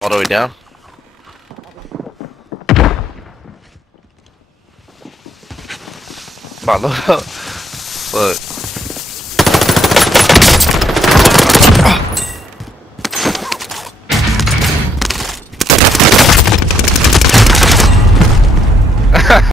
All the way down. Come on, look. Look.